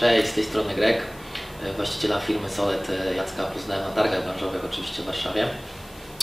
Cześć, z tej strony Greg, e, właściciela firmy Solet e, Jacka poznałem na targach branżowych oczywiście w Warszawie,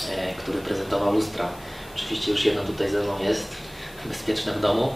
e, który prezentował lustra. Oczywiście już jedno tutaj ze mną jest, bezpieczne w domu.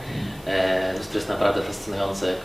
Lustro jest naprawdę fascynujące,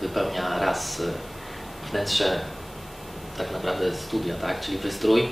wypełnia raz wnętrze tak naprawdę studia, tak? czyli wystrój,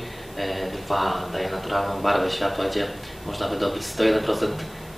dwa daje naturalną barwę światła, gdzie można wydobyć 101%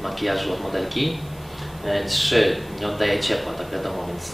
makijażu od modelki, Trzy, nie oddaje ciepła, tak wiadomo, więc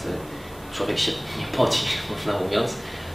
człowiek się nie poci, można mówiąc,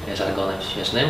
e, żargonem śmiesznym.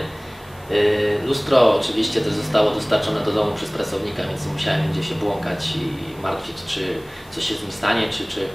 Y, Lustro oczywiście też zostało dostarczone do domu przez pracownika, więc musiałem gdzieś się błąkać i martwić, czy coś się z nim stanie, czy, czy y,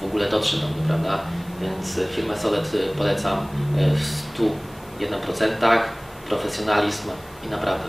w ogóle dotrze do mnie, prawda? Więc firmę Solet polecam w 101%, profesjonalizm i naprawdę,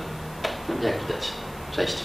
jak widać. Cześć.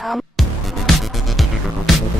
Down. Thank you.